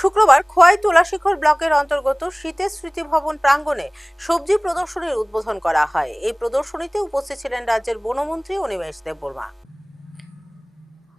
শুক্রবার খোয়াই তুলাশিখর ব্লকের অন্তর্গত শীতের স্মৃতি ভবন প্রাঙ্গণে সবজি প্রদর্শনীর উদ্বোধন করা হয়। এই প্রদর্শনীতে উপস্থিত ছিলেন রাজ্যের বনমন্ত্রী অনিমেষ দেববর্মা।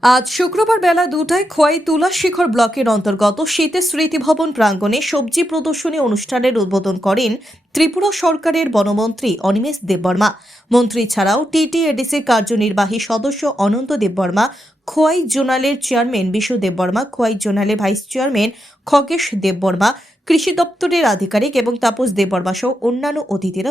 আজ শুক্রবার বেলা দুটায় খোয়াই তুলা শিখর ব্লকের অন্তর্গত শীতের স্মৃতিভবন প্রাঙ্গণে সবজি প্রদর্শনী অনুষ্ঠানের উদ্বোধন করেন ত্রিপুরা সরকারের বনমন্ত্রী অনিমেষ দেববর্মা। মন্ত্রী ছাড়াও টিটিএডিসির কার্যনির্বাহী সদস্য অনন্ত দেববর্মা খোয়াই জোনালের চেয়ারম্যান বিশ্ব দেববর্মা খোয়াই জোনালের ভাইস চেয়ারম্যান খগেশ দেববর্মা কৃষি দপ্তরের আধিকারিক এবং তাপস দেববর্মা সহ অন্যান্য অতিথিরা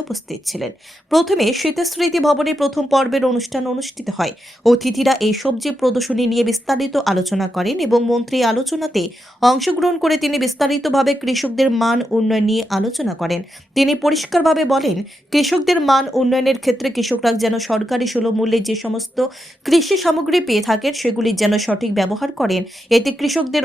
উপস্থিত ছিলেন। প্রথমে শীতস্মৃতি ভবনে প্রথম পর্বের অনুষ্ঠান অনুষ্ঠিত হয়। অতিথিরা এই সবজি প্রদর্শনী নিয়ে বিস্তারিত আলোচনা করেন এবং মন্ত্রী আলোচনাতে অংশগ্রহণ করে তিনি বিস্তারিতভাবে কৃষকদের মান উন্নয়ন নিয়ে আলোচনা করেন। তিনি পরিষ্কারভাবে বলেন, কৃষকদের মান উন্নয়নের ক্ষেত্রে কৃষকরা যেন সরকারি সুলভ মূল্যে যে সমস্ত কৃষি সামগ্রী পেয়ে থাকেন, সেগুলি যেন সঠিক ব্যবহার করেন। এতে কৃষকদের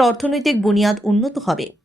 অর্থনৈতিক বুনিয়াদ উন্নত হবে।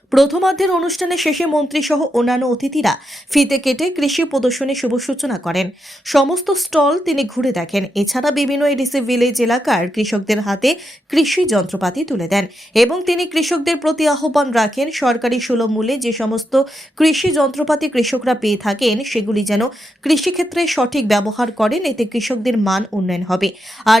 প্রথমার্ধের অনুষ্ঠানে শেষে মন্ত্রী সহ অন্যান্য অতিথিরা ফিতে কেটে কৃষি প্রদর্শনী শুভ সূচনা করেন। সমস্ত স্টল তিনি ঘুরে দেখেন। এছাড়া বিভিন্ন এডিসি ভিলেজ এলাকার কৃষকদের হাতে কৃষি যন্ত্রপাতি তুলে দেন এবং তিনি কৃষকদের প্রতি আহ্বান রাখেন, সরকারি সুলভ মূল্যে যে সমস্ত কৃষি যন্ত্রপাতি কৃষকরা পেয়ে থাকেন, সেগুলি যেন কৃষিক্ষেত্রে সঠিক ব্যবহার করেন, এতে কৃষকদের মান উন্নয়ন হবে। আর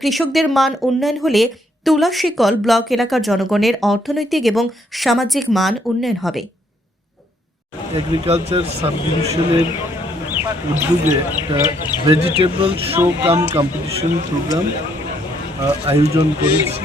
কৃষকদের মান উন্নয়ন হলে তুলাশিকল ব্লক এলাকার জনগণের অর্থনৈতিক এবং সামাজিক মান উন্নয়ন হবে। এগ্রিকালচার সাব ডিভিশনের উদ্যোগে একটা vegetable show cum competition programme আয়োজন করেছি।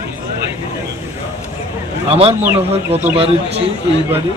আমার মনে হয় গতবারের চেয়ে এইবারে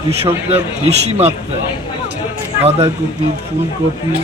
কৃষকরা বেশি মাত্রায় বাঁধাকপি, ফুলকপি,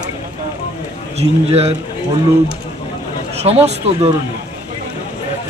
জিঞ্জার, হলুদ, সমস্ত ধরনের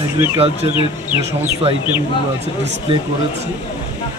এগ্রিকালচারের যে সমস্ত আইটেমগুলো আছে ডিসপ্লে করেছি।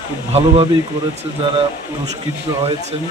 খুব ভালোভাবেই করেছে যারা পুরস্কৃত হয়েছেন।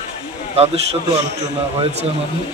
তাদের সাথেও আলোচনা হয়েছে আমাদের।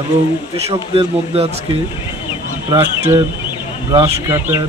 এবং কৃষকদের মধ্যে আজকে ট্রাক্টর ব্রাশ কাটার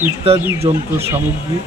ইত্যাদি যন্ত্র সামগ্রী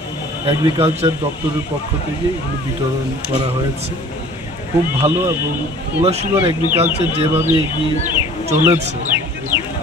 অ্যাগ্রিকালচার দপ্তরের পক্ষ থেকে এগুলো বিতরণ করা হয়েছে। খুব ভালো এবং তুলাশিগর এগ্রিকালচার যেভাবে এগিয়ে চলেছে,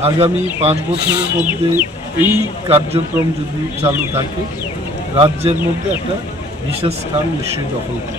আগামী পাঁচ বছরের মধ্যে এই কার্যক্রম যদি চালু থাকে রাজ্যের মধ্যে একটা বিশেষ স্থান নিশ্চয়ই দখল করবে।